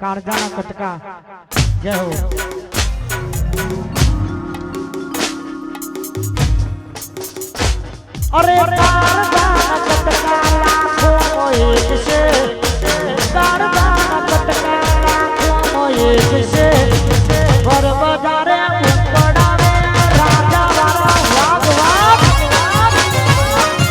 કાળજાના કટકા. જય હો. અરે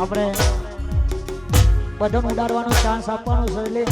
આપણે બધાને ઉડાડવાનો ચાન્સ આપવાનો છે એટલે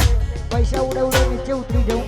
પૈસા ઉડે ઉડે, નીચે ઉતરી જવું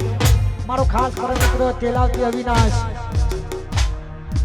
મારો ખાસ પરમ, મિત્ર તેલાવતી અવિનાશ.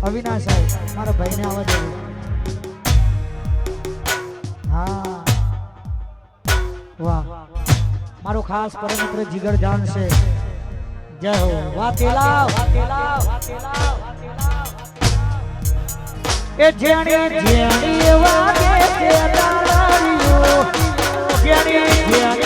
અવિનાશ સાહેબ મારા ભાઈને આવવા દેવું હા. વાહ. મારો ખાસ પરમ મિત્ર જીગર જાન છે. જય હો. વાતેલા વાતેલા તેલાવ એ જેણી જેણી વાગે તે દાલારીઓ જેણી જેણી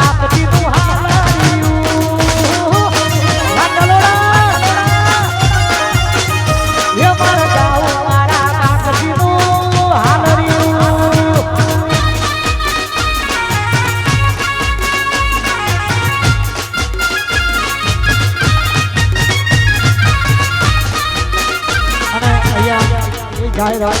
જાહેરાત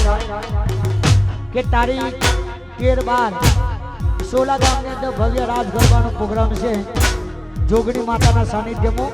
કે તારીખ તેર બાર સોલા ગામની અંદર ભવ્ય રાજ ગરબાનો પ્રોગ્રામ છે જોગણી માતાના સાનિધ્યમાં.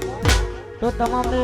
તો તમામને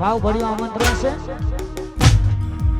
ભાવભર્યું આમંત્રણ છે.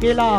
પેલા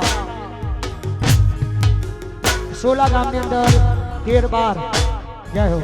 સોલા ગામની અંદર તેર બાર. જય હો.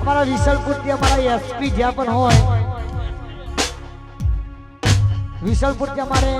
અમારા વિસલપુરથી અમારા એસપી જ્યાં પણ હોય વિશલપુર કે અમારે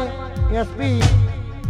એસપી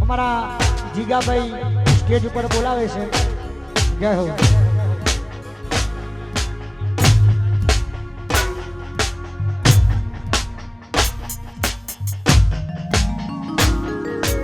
અમારા જીગાભાઈ સ્ટેજ ઉપર બોલાવે છે. જય હો.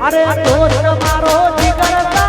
અરે મારો જીગર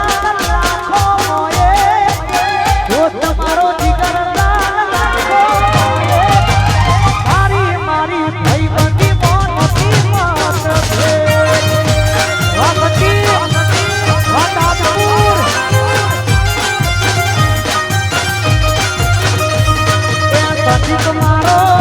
Oh.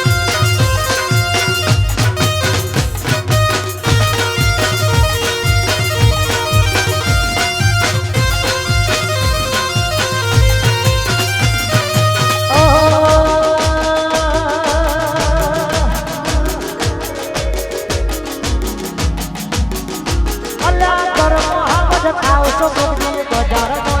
તો જાણ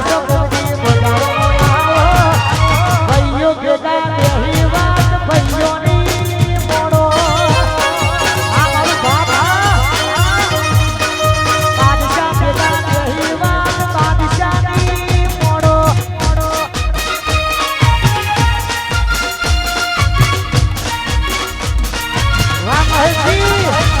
હજી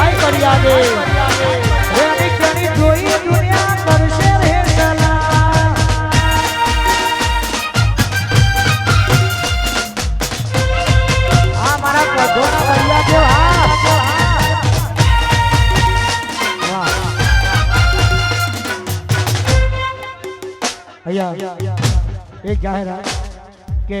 કે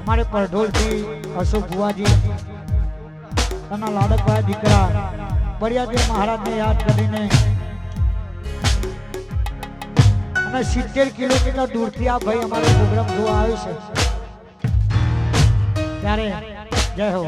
અમારે પરઢોલથી અશોક ભુવાજી તના લાડકભાઈ દીકરા બરિયાજી મહારાજને યાદ કરીને અને સિત્તેર કિલોમીટર દૂરથી આ ભાઈ અમારો પ્રોગ્રામ જોવા આવ્યો છે. ત્યારે, જય હો.